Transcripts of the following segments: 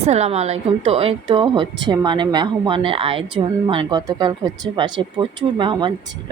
আসসালামু আলাইকুম। তো এই তো হচ্ছে মানে মেহমানের আয়োজন মানে গতকাল হচ্ছে পাশে প্রচুর মেহমান ছিল।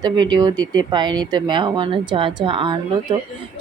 তো ভিডিও দিতে পারিনি, তো মেহমানের যা যা আনলো, তো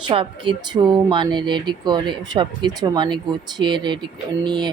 সব কিছু মানে রেডি করে সব কিছু মানে গুছিয়ে রেডি নিয়ে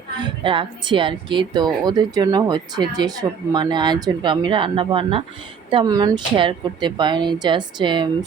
রাখছি আর কি। তো ওদের জন্য হচ্ছে যেসব মানে আয়োজন আমি রান্না বান্না তেমন শেয়ার করতে পারিনি। জাস্ট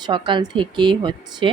সকাল থেকেই হচ্ছে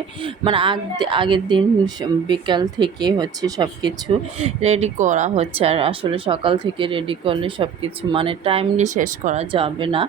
মানে আগ, আগের দিন, বিকাল থেকে হচ্ছে সব কিছু রেডি করা হচ্ছে আর আসলে সকাল থেকে রেডি করলে সব কিছু মানে টাইমলি শেষ করা যাবে না।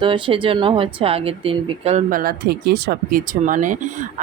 তো সেজন্য হচ্ছে আগের দিন বিকালবেলা থেকেই সব কিছু মানে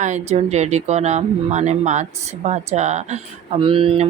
আয়োজন রেডি করা মানে মাছ ভাজা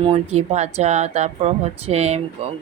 মুরগি ভাজা, তারপর হচ্ছে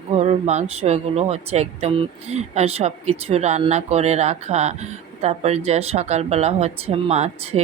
গরুর মাংস, এগুলো হচ্ছে একদম সব কিছু রান্না করে রাখা। তারপরে যা সকালবেলা হচ্ছে মাছে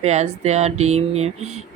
পেঁয়াজ দেওয়া ডিম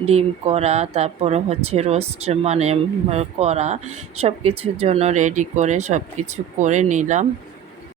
ডিম করা, তারপর হচ্ছে রোস্ট মানে করা সব কিছুর জন্য রেডি করে সব কিছু করে নিলাম।